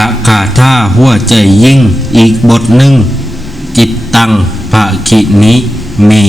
ระคาถาหัวใจยิ่งอีกบทหนึ่ง จิตตังภะคินิมี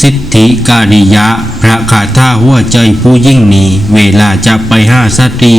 สิทธิการิยะ พระคาถาหัวใจผู้ยิ่งนี้ เวลาจะไปห้าสตรี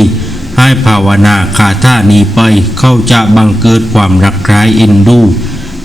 ให้ภาวนาคาถานี้ไป เข้าจะบังเกิดความรักใคร่เอ็นดู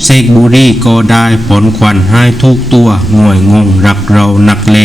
เสกบุรีก็ได้ผลควันให้ทุกตัวหน่วยงงรักเรานักเล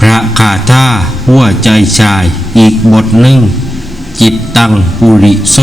พระคาถาหัวใจชายอีกบทหนึ่ง จิตตังปุริโซ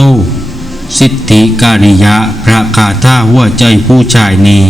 สิทธิการิยะพระคาถาหัวใจผู้ชายนี้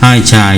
ให้ชาย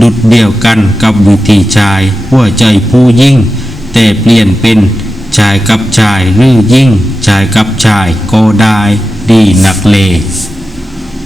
ดุดเดียวกันกับวิธีชาย หัวใจผู้ยิ่ง แต่เปลี่ยนเป็นชายกับชายหรือยิ่ง ชายกับชายก็ได้ดีนักเล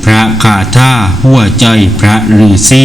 พระคาถาหัวใจพระฤาษี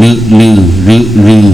ลือลือลือลือ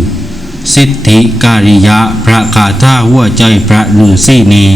สิทธิการิยะพระคาถาหัวใจพระฤาษีนี้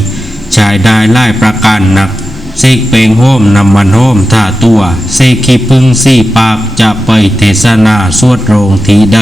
ชายได้ไล่ประการหนักเสกเปงโฮมนำมันโฮมท่าตัวเสกขี้พึ่งสี่ปากจะไปเทศนาสวดโรงทีใด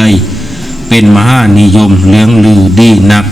เป็นมหานิยมเลี้ยงลือดีนัก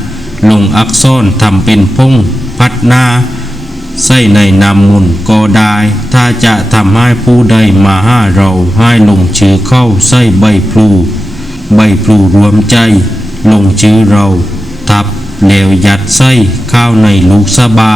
ลงอักษรทำเป็นพุ่งพัดหน้าใส่ในนามมุนก็ได้ ถ้าจะทำให้ผู้ใดมาห้าเราให้ลงชื่อเข้าใส่ใบพลู ใบพลูรวมใจ ลงชื่อเราทับ แล้วยัดไส้ข้าวในลูกสบา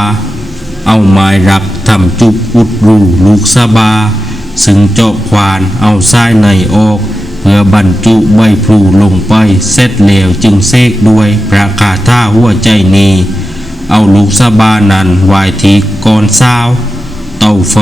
เอาไม้รักทำจุกอุดรูลูกสบา ซึ่งเจาะควานเอาไส้ในออก เพื่อบรรจุใบพลูลงไปเสร็จแล้วจึงเสกด้วยพระคาถาหัวใจนี้ เอาลูกสบานันไหวทีก่อนเช้าเตาไฟ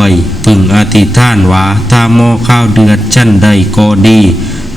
พึงอธิษฐานว่าถ้าหม้อข้าวเดือดชั้นใดก็ดี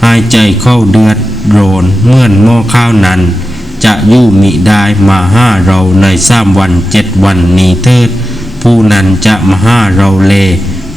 หายใจเข้าเดือดโรนเมื่อนหม้อข้าวนั้น จะยู่มิได้มาห้าเราในสามวันเจ็ดวันนี้เถิด ผู้นั้นจะมาห้าเราเล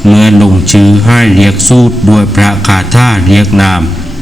เมื่อลงชื่อให้เรียกสูตรด้วยพระคาถาเรียกนาม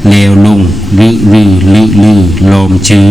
เลวลงลือลือลือลือลมชื่อ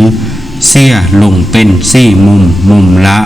เสียลงเป็นสี่มุมมุมละ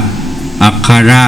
อักขระ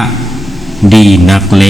ดีนักเล